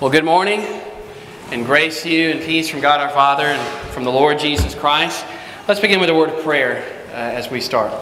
Well, good morning, and grace to you and peace from God our Father and from the Lord Jesus Christ. Let's begin with a word of prayer uh, as we start.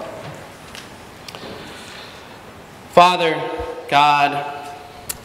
Father, God,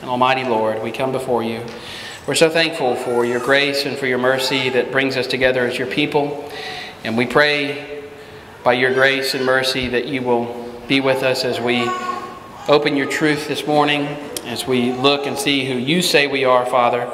and Almighty Lord, we come before you. We're so thankful for your grace and for your mercy that brings us together as your people. And we pray by your grace and mercy that you will be with us as we open your truth this morning, as we look and see who you say we are, Father,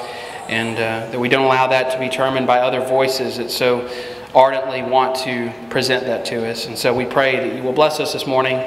and uh, that we don't allow that to be determined by other voices that so ardently want to present that to us. And so we pray that you will bless us this morning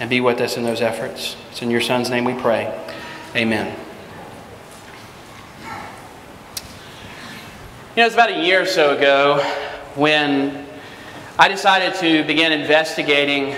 and be with us in those efforts. It's in your Son's name we pray. Amen. You know, it's about a year or so ago when I decided to begin investigating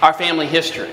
our family history.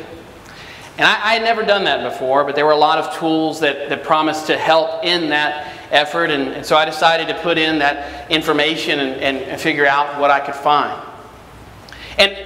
And I, I, had never done that before, but there were a lot of tools that, that promised to help in that effort. And, and so I decided to put in that information and, and, and, figure out what I could find. And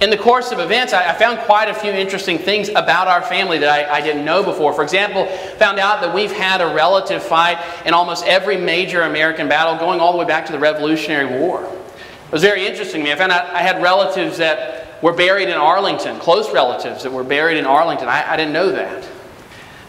in the course of events, I, I found quite a few interesting things about our family that I, I didn't know before. For example, found out that we've had a relative fight in almost every major American battle going all the way back to the Revolutionary War. It was very interesting to me. I found out I had relatives that were buried in Arlington, close relatives that were buried in Arlington. I, I didn't know that.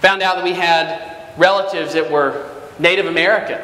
Found out that we had relatives that were Native American.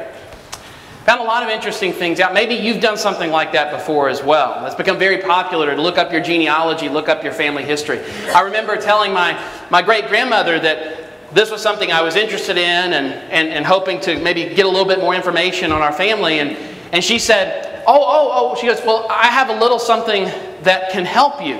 Found a lot of interesting things out. Maybe you've done something like that before as well. It's become very popular to look up your genealogy, look up your family history. I remember telling my, my great grandmother that this was something I was interested in and, and, and hoping to maybe get a little bit more information on our family. And, and she said, Oh, oh, oh. She goes, Well, I have a little something that can help you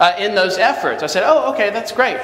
uh, in those efforts. I said, Oh, okay, that's great.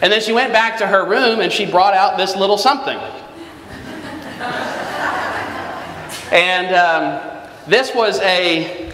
And then she went back to her room and she brought out this little something. and um, this was a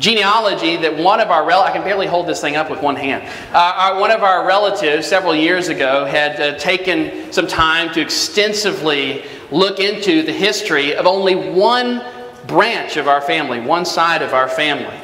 genealogy that one of our rel- I can barely hold this thing up with one hand. Uh, our, one of our relatives several years ago had uh, taken some time to extensively look into the history of only one branch of our family, one side of our family.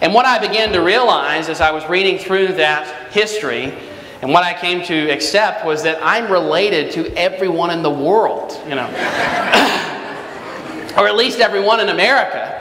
And what I began to realize as I was reading through that history, and what I came to accept was that I'm related to everyone in the world, you know, or at least everyone in America.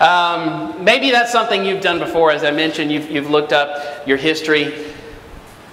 Um, maybe that's something you've done before. As I mentioned, you've, you've looked up your history.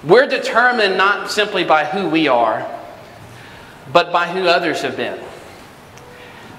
We're determined not simply by who we are, but by who others have been.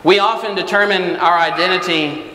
We often determine our identity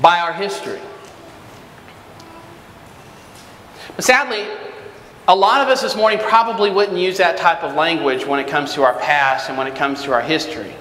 by our history. Sadly, a lot of us this morning probably wouldn't use that type of language when it comes to our past and when it comes to our history.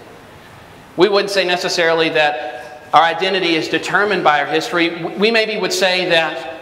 We wouldn't say necessarily that our identity is determined by our history. We maybe would say that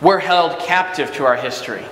we're held captive to our history.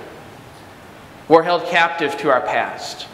We're held captive to our past.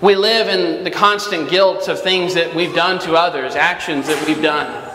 We live in the constant guilt of things that we've done to others, actions that we've done.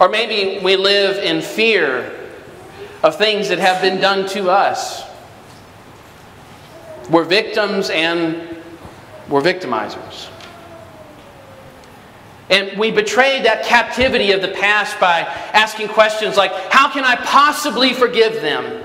Or maybe we live in fear of things that have been done to us. We're victims and we're victimizers. And we betrayed that captivity of the past by asking questions like, How can I possibly forgive them?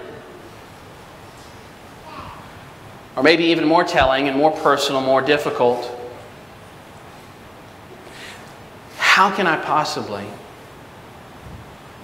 Or maybe even more telling and more personal, more difficult. How can I possibly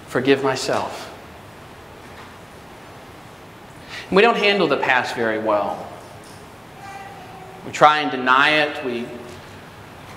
forgive myself? We don't handle the past very well. We try and deny it. We,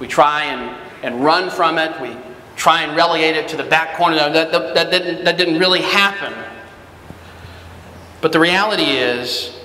we try and, and run from it. We try and relegate it to the back corner. That, that, that, didn't, that didn't really happen. But the reality is,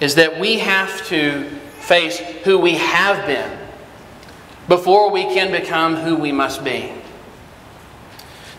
is that we have to face who we have been before we can become who we must be.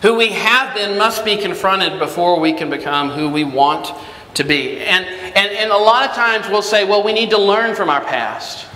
Who we have been must be confronted before we can become who we want to be. And, and, and a lot of times we'll say, well, we need to learn from our past.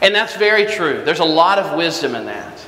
And that's very true. There's a lot of wisdom in that.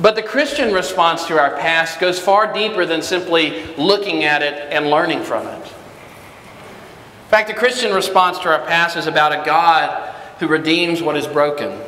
But the Christian response to our past goes far deeper than simply looking at it and learning from it. In fact, the Christian response to our past is about a God who redeems what is broken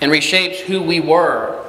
and reshapes who we were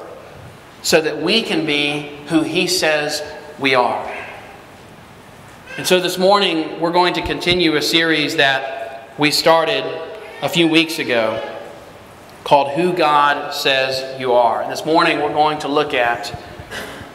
so that we can be who He says we are. And so this morning, we're going to continue a series that we started a few weeks ago called Who God Says You Are. And this morning we're going to look at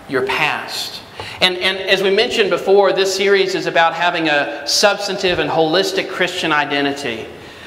your past. And, and as we mentioned before, this series is about having a substantive and holistic Christian identity.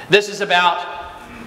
This is about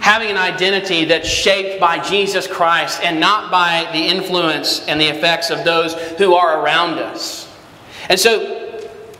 having an identity that's shaped by Jesus Christ and not by the influence and the effects of those who are around us. And so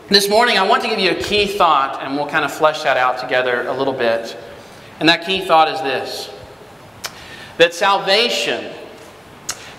this morning, I want to give you a key thought, and we'll kind of flesh that out together a little bit. And that key thought is this that salvation,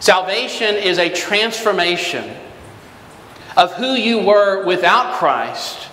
salvation is a transformation of who you were without Christ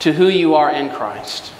to who you are in Christ.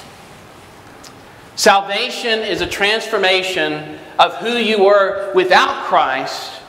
Salvation is a transformation of who you were without Christ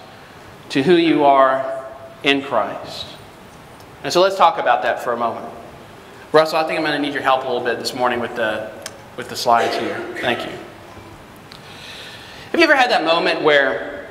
to who you are in Christ. And so let's talk about that for a moment. Russell, I think I'm going to need your help a little bit this morning with the, with the slides here. Thank you. Have you ever had that moment where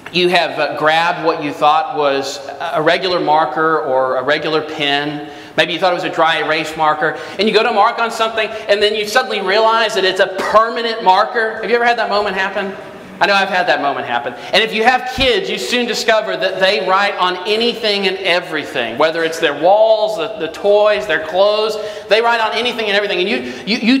you have uh, grabbed what you thought was a regular marker or a regular pen. Maybe you thought it was a dry erase marker, and you go to mark on something, and then you suddenly realize that it's a permanent marker. Have you ever had that moment happen? I know I've had that moment happen. And if you have kids, you soon discover that they write on anything and everything, whether it's their walls, the, the toys, their clothes, they write on anything and everything. And you, you, you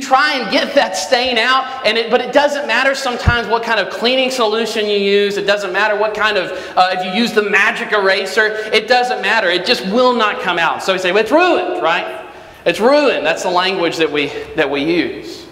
try and get that stain out, and it, but it doesn't matter sometimes what kind of cleaning solution you use. It doesn't matter what kind of, uh, if you use the magic eraser, it doesn't matter. It just will not come out. So we say, well, it's ruined, right? It's ruined. That's the language that we, that we use.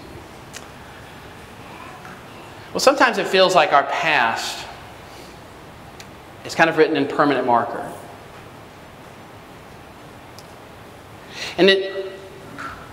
Well, sometimes it feels like our past is kind of written in permanent marker. And it,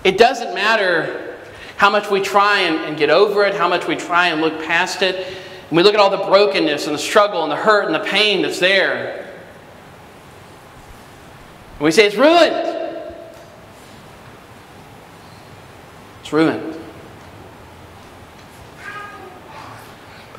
it doesn't matter how much we try and, and get over it, how much we try and look past it. We look at all the brokenness and the struggle and the hurt and the pain that's there. And we say it's ruined. It's ruined.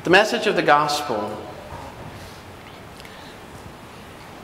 The message of the gospel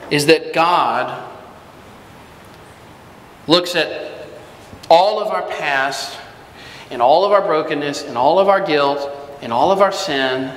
is that God looks at all of our past and all of our brokenness and all of our guilt and all of our sin.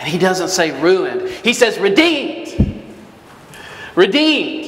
And He doesn't say ruined, He says redeemed. Redeemed.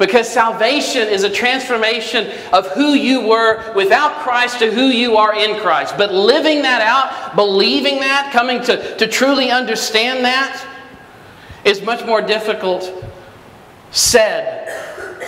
Because salvation is a transformation of who you were without Christ to who you are in Christ. But living that out, believing that, coming to, to truly understand that, is much more difficult said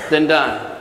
than done.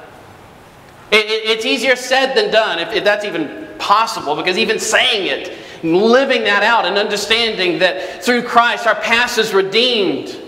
It, it, it's easier said than done, if, if that's even possible, because even saying it, living that out, and understanding that through Christ our past is redeemed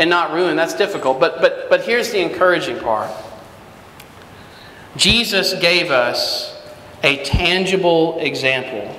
and not ruin. That's difficult. But, but, but here's the encouraging part Jesus gave us a tangible example,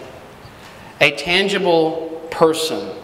a tangible person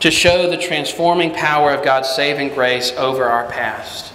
to show the transforming power of God's saving grace over our past.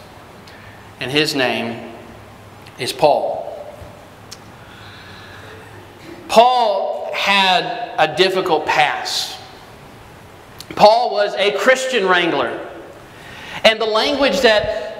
And his name is Paul. Paul had a difficult past. Paul was a Christian wrangler. And the language that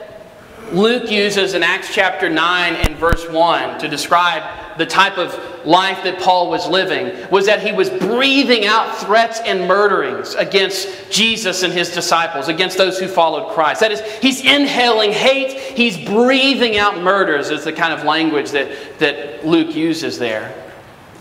Luke uses in Acts chapter 9 and verse 1 to describe the type of life that Paul was living was that he was breathing out threats and murderings against Jesus and his disciples, against those who followed Christ. That is, he's inhaling hate, he's breathing out murders, is the kind of language that, that Luke uses there.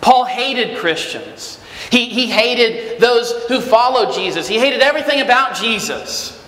Paul hated Christians. He, he hated those who followed Jesus. He hated everything about Jesus.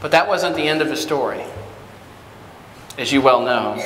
But that wasn't the end of the story, as you well know.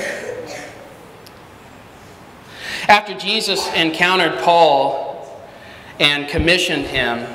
After Jesus encountered Paul and commissioned him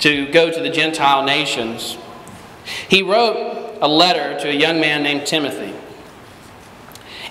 to go to the Gentile nations, he wrote a letter to a young man named Timothy.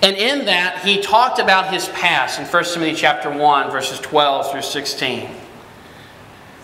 And in that, he talked about his past in 1 Timothy chapter 1, verses 12 through 16. And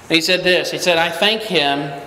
he said this He said, I thank him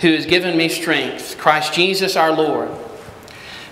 who has given me strength, Christ Jesus our Lord.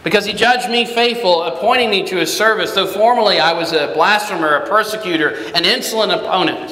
Because he judged me faithful, appointing me to his service, though formerly I was a blasphemer, a persecutor, an insolent opponent.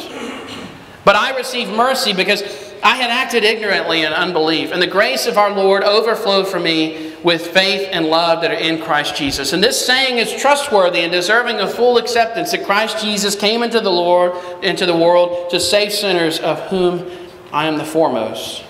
But I received mercy because I had acted ignorantly in unbelief, and the grace of our Lord overflowed for me with faith and love that are in Christ Jesus. And this saying is trustworthy and deserving of full acceptance that Christ Jesus came into the Lord into the world to save sinners of whom I am the foremost.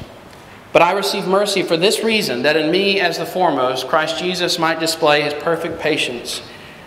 But I receive mercy for this reason that in me as the foremost Christ Jesus might display his perfect patience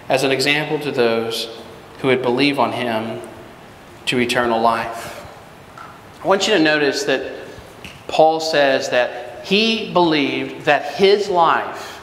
as an example to those who would believe on him to eternal life. I want you to notice that Paul says that he believed that his life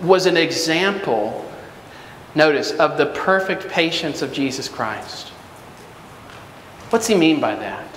was an example, notice, of the perfect patience of Jesus Christ. What's he mean by that?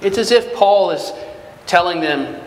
It's as if Paul is telling them,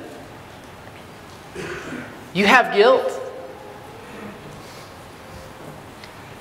You have guilt.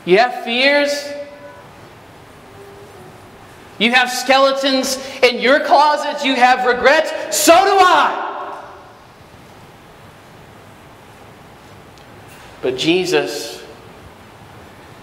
You have fears. You have skeletons in your closets. You have regrets. So do I. But Jesus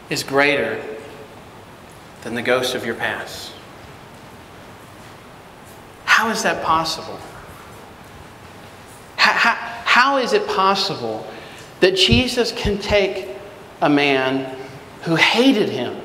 is greater than the ghost of your past. How is that possible? How, how, how is it possible that Jesus can take a man who hated him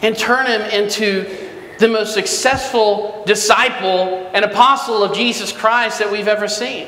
and turn him into the most successful disciple and apostle of Jesus Christ that we've ever seen.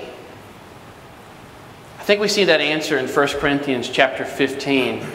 I think we see that answer in 1 Corinthians chapter 15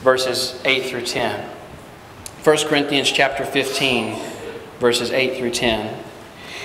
verses 8 through 10. 1 Corinthians chapter 15 verses 8 through 10.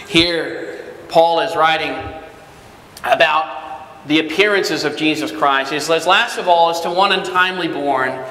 Here Paul is writing about the appearances of Jesus Christ. He says, Last of all, as to one untimely born,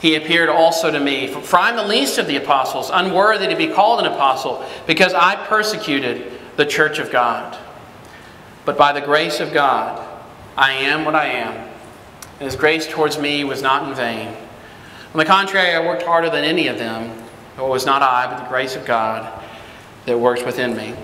he appeared also to me. For I'm the least of the apostles, unworthy to be called an apostle, because I persecuted the church of God. But by the grace of God, I am what I am. And his grace towards me was not in vain. On the contrary, I worked harder than any of them. It was not I, but the grace of God that works within me.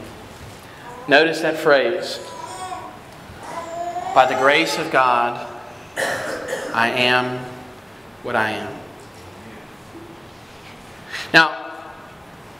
Notice that phrase. By the grace of God, I am what I am. Now,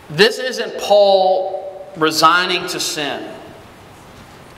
this isn't Paul resigning to sin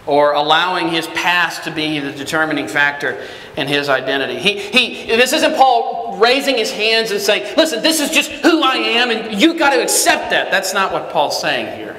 or allowing his past to be the determining factor in his identity. He, he, this isn't Paul raising his hands and saying, listen, this is just who I am and you've got to accept that. That's not what Paul's saying here.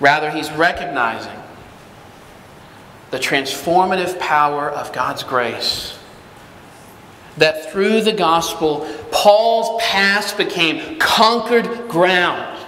Rather, he's recognizing the transformative power of God's grace. That through the gospel, Paul's past became conquered ground.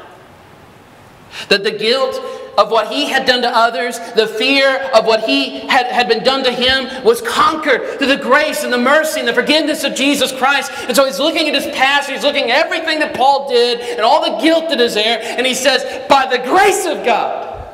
That the guilt of what he had done to others, the fear of what he had, had been done to him, was conquered through the grace and the mercy and the forgiveness of Jesus Christ. And so he's looking at his past, he's looking at everything that Paul did and all the guilt that is there, and he says, By the grace of God,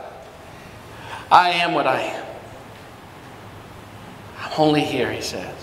I am what I am. I'm only here, he says,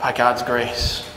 by God's grace.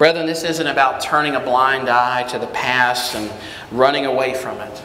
Brethren, this isn't about turning a blind eye to the past and running away from it.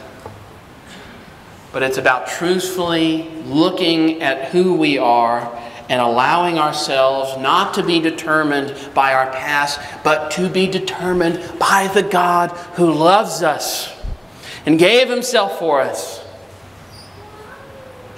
But it's about truthfully looking at who we are and allowing ourselves not to be determined by our past, but to be determined by the God who loves us and gave himself for us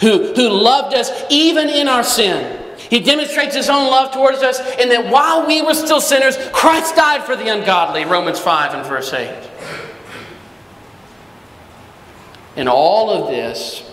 who, who loved us even in our sin. He demonstrates his own love towards us, and that while we were still sinners, Christ died for the ungodly. Romans 5 and verse 8. In all of this,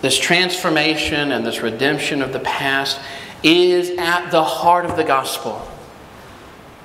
this transformation and this redemption of the past is at the heart of the gospel.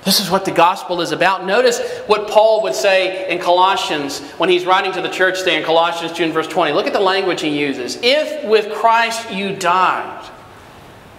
This is what the gospel is about. Notice what Paul would say in Colossians when he's writing to the church there in Colossians 2 and verse 20. Look at the language he uses. If with Christ you died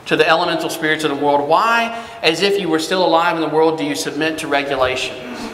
to the elemental spirits of the world, why, as if you were still alive in the world, do you submit to regulations?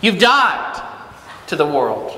You've died to the world.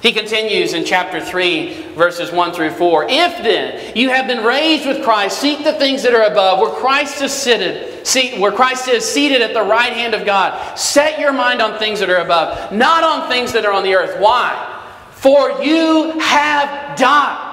He continues in chapter 3, verses 1 through 4. If then you have been raised with Christ, seek the things that are above, where Christ is seated, see, where Christ is seated at the right hand of God. Set your mind on things that are above, not on things that are on the earth. Why? For you have died.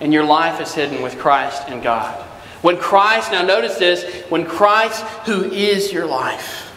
And your life is hidden with Christ in God. When Christ, now notice this, when Christ, who is your life,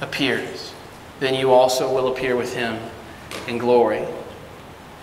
appears, then you also will appear with him in glory.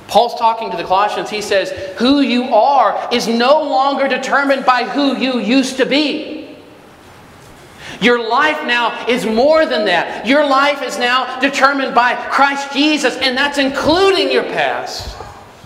Paul's talking to the Colossians. He says, Who you are is no longer determined by who you used to be. Your life now is more than that. Your life is now determined by Christ Jesus, and that's including your past.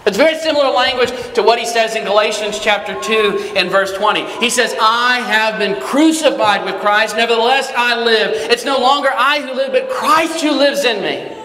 It's very similar language to what he says in Galatians chapter 2 and verse 20. He says, I have been crucified with Christ, nevertheless I live. It's no longer I who live, but Christ who lives in me.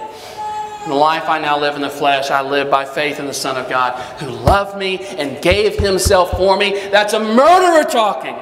In the life I now live in the flesh, I live by faith in the Son of God who loved me and gave himself for me. That's a murderer talking.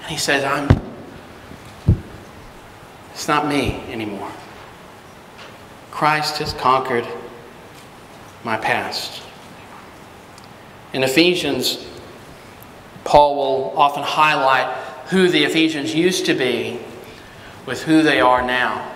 And he says, I'm. It's not me anymore. Christ has conquered my past. In Ephesians, Paul will often highlight who the Ephesians used to be with who they are now.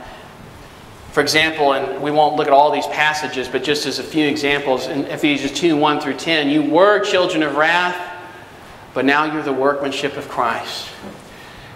For example, and we won't look at all these passages, but just as a few examples, in Ephesians 2 1 through 10, you were children of wrath, but now you're the workmanship of Christ.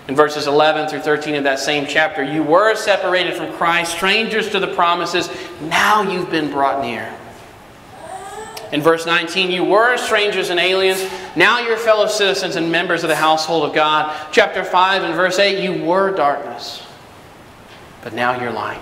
In verses 11 through 13 of that same chapter, you were separated from Christ, strangers to the promises. Now you've been brought near. In verse 19, you were strangers and aliens. Now you're fellow citizens and members of the household of God. Chapter 5 and verse 8, you were darkness, but now you're light.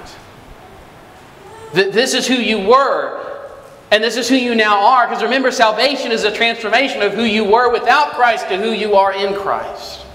This is who you were, and this is who you now are. Because remember, salvation is a transformation of who you were without Christ to who you are in Christ.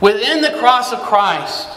Within the cross of Christ,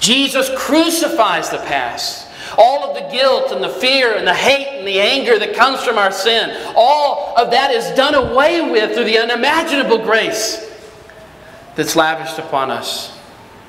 Jesus crucifies the past. All of the guilt and the fear and the hate and the anger that comes from our sin, all of that is done away with through the unimaginable grace that's lavished upon us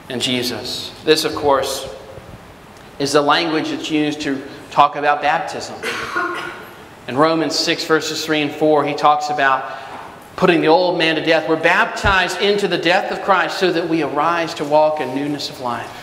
in Jesus. This, of course, is the language that's used to talk about baptism. In Romans 6, verses 3 and 4, he talks about putting the old man to death. We're baptized into the death of Christ so that we arise to walk in newness of life.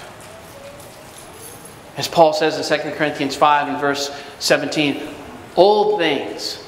As Paul says in 2 Corinthians 5 and verse 17, old things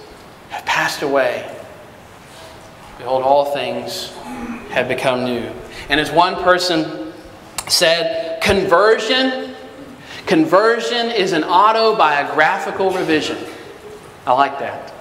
have passed away. Behold, all things have become new. And as one person said, conversion, conversion is an autobiographical revision. I like that.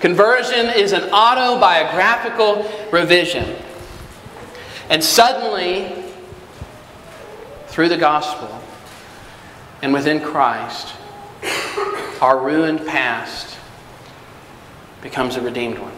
Conversion is an autobiographical revision. And suddenly, through the gospel and within Christ, our ruined past becomes a redeemed one.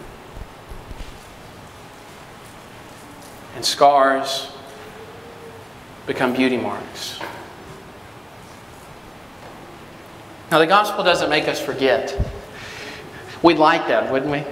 And scars become beauty marks. Now, the gospel doesn't make us forget. We'd like that, wouldn't we?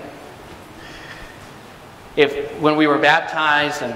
If when we were baptized and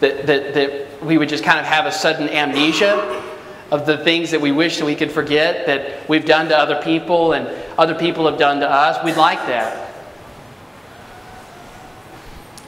that, that, that we would just kind of have a sudden amnesia of the things that we wish that we could forget that we've done to other people and other people have done to us. We'd like that.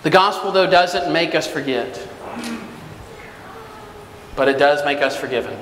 The gospel, though, doesn't make us forget, but it does make us forgiven.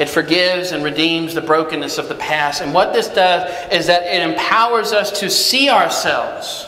It forgives and redeems the brokenness of the past. And what this does is that it empowers us to see ourselves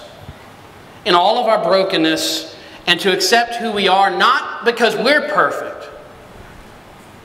in all of our brokenness and to accept who we are, not because we're perfect,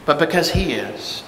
but because He is.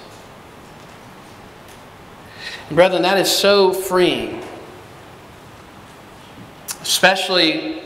And brethren, that is so freeing. Especially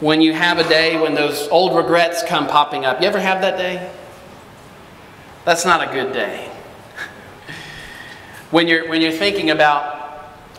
when you have a day when those old regrets come popping up. You ever have that day? That's not a good day. when, you're, when you're thinking about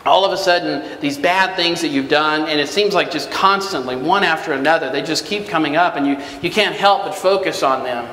all of a sudden these bad things that you've done, and it seems like just constantly, one after another, they just keep coming up, and you, you can't help but focus on them.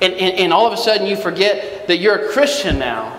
And, and, and all of a sudden you forget that you're a Christian now.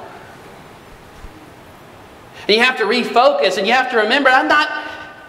And you have to refocus, and you have to remember, I'm not,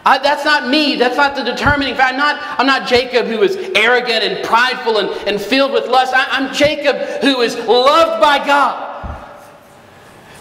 I, that's not me. That's not the determining factor. I'm not, I'm not Jacob who is arrogant and prideful and, and filled with lust. I, I'm Jacob who is loved by God,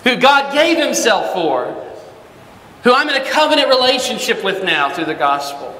who God gave himself for, who I'm in a covenant relationship with now through the gospel.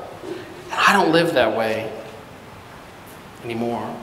And I don't live that way anymore.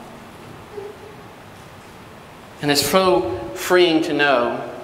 And it's so freeing to know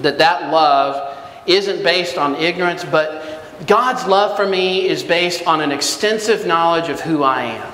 that that love isn't based on ignorance, but God's love for me is based on an extensive knowledge of who I am.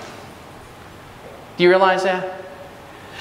Do you realize that?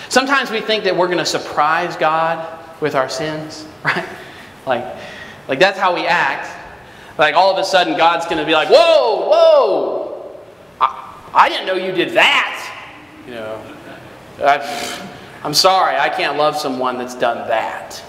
Sometimes we think that we're going to surprise God with our sins, right? Like, like that's how we act. Like all of a sudden God's going to be like, whoa, whoa, I, I didn't know you did that. You know, I, I'm sorry, I can't love someone that's done that.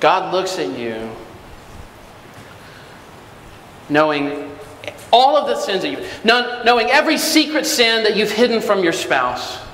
God looks at you knowing all of the sins that you've knowing every secret sin that you've hidden from your spouse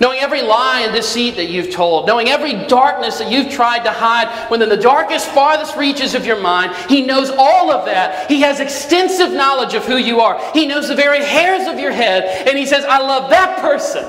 knowing every lie and deceit that you've told, knowing every darkness that you've tried to hide within the darkest, farthest reaches of your mind. He knows all of that. He has extensive knowledge of who you are. He knows the very hairs of your head, and He says, I love that person.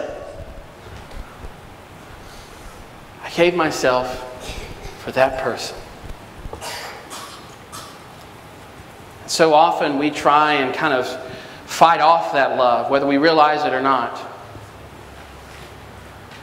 I gave myself for that person. So often we try and kind of fight off that love, whether we realize it or not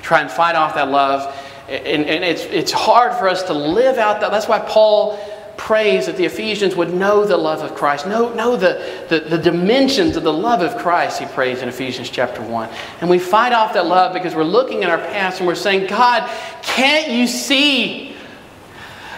try and fight off that love. And, and it's, it's hard for us to live out that. That's why Paul prays that the Ephesians would know the love of Christ, know, know the, the, the dimensions of the love of Christ, he prays in Ephesians chapter 1. And we fight off that love because we're looking at our past and we're saying, God, can't you see?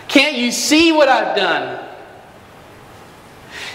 Can't you see what I've done?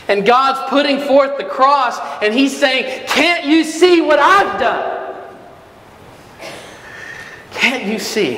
And God's putting forth the cross and he's saying, Can't you see what I've done? Can't you see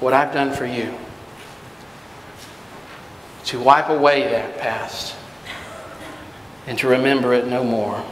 what I've done for you? To wipe away that past and to remember it no more.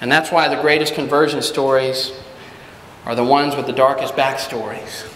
And that's why the greatest conversion stories are the ones with the darkest backstories.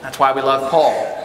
That's why we love Paul.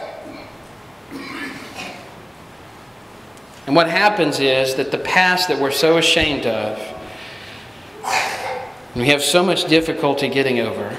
And what happens is that the past that we're so ashamed of, and we have so much difficulty getting over,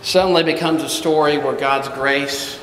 suddenly becomes a story where God's grace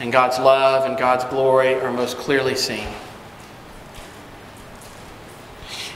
and God's love and God's glory are most clearly seen.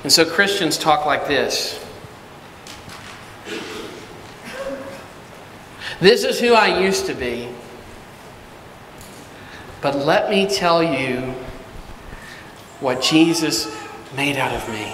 And so Christians talk like this. This is who I used to be. But let me tell you what Jesus made out of me.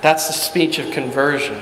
That's the speech of conversion.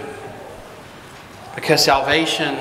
Because salvation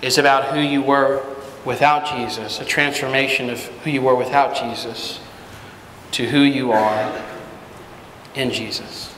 is about who you were without Jesus, a transformation of who you were without Jesus to who you are in Jesus.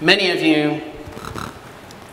Many of you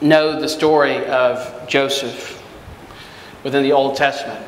know the story of Joseph within the Old Testament.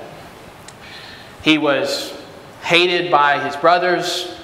He was hated by his brothers,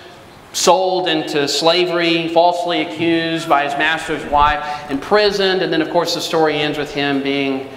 sold into slavery, falsely accused by his master's wife, imprisoned, and then, of course, the story ends with him being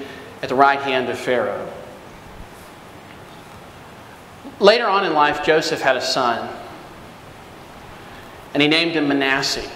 at the right hand of Pharaoh. Later on in life, Joseph had a son, and he named him Manasseh.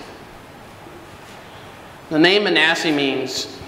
The name Manasseh means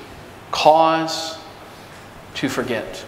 cause to forget.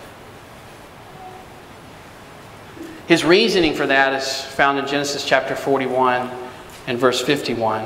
His reasoning for that is found in Genesis chapter 41 and verse 51,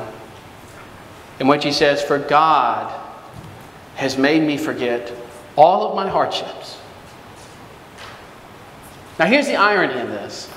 in which he says, For God has made me forget all of my hardships. Now, here's the irony in this.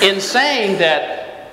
In saying that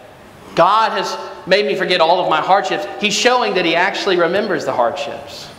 God has made me forget all of my hardships, he's showing that he actually remembers the hardships.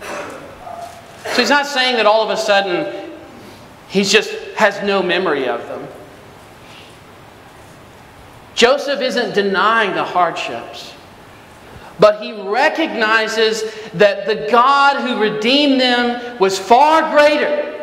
So he's not saying that all of a sudden he just has no memory of them. Joseph isn't denying the hardships, but he recognizes that the God who redeemed them was far greater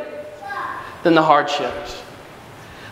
than the hardships.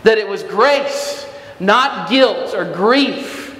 That it was grace, not guilt or grief,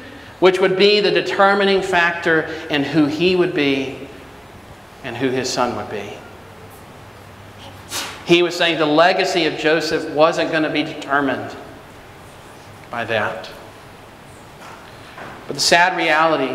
which would be the determining factor in who he would be and who his son would be. He was saying the legacy of Joseph wasn't going to be determined by that. But the sad reality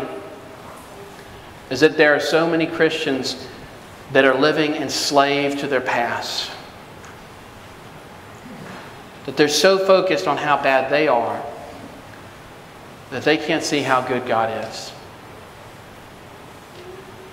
is that there are so many Christians that are living enslaved to their past. That they're so focused on how bad they are that they can't see how good God is.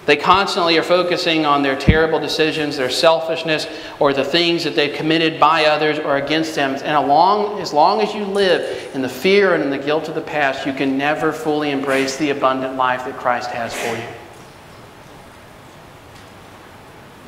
They constantly are focusing on their terrible decisions, their selfishness, or the things that they've committed by others or against them. And along, as long as you live in the fear and in the guilt of the past, you can never fully embrace the abundant life that Christ has for you.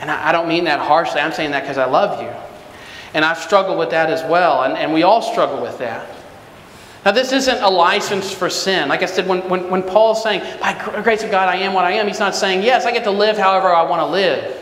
And I, I don't mean that harshly, I'm saying that because I love you. And I've struggled with that as well, and, and we all struggle with that. Now, this isn't a license for sin. Like I said, when, when, when Paul's saying, by grace of God, I am what I am, he's not saying, yes, I get to live however I want to live.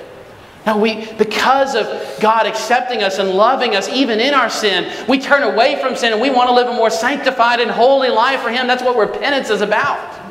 Now, we, because of God accepting us and loving us even in our sin, we turn away from sin and we want to live a more sanctified and holy life for Him. That's what repentance is about.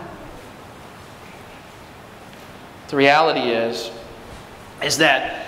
The reality is, is that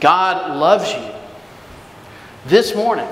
God loves you this morning,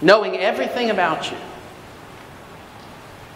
knowing everything about you.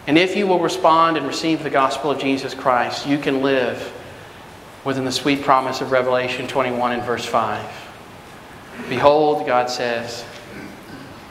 And if you will respond and receive the gospel of Jesus Christ, you can live within the sweet promise of Revelation 21 and verse 5. Behold, God says,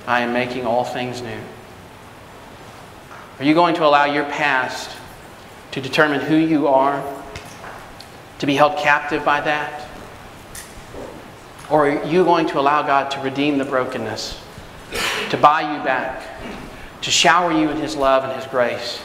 I am making all things new. Are you going to allow your past to determine who you are? To be held captive by that? Or are you going to allow God to redeem the brokenness, to buy you back, to shower you in His love and His grace,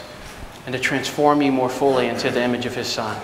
and to transform you more fully into the image of His Son?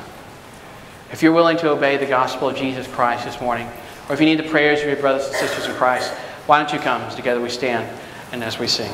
If you're willing to obey the gospel of Jesus Christ this morning, or if you need the prayers of your brothers and sisters in Christ, why don't you come as together we stand and as we sing?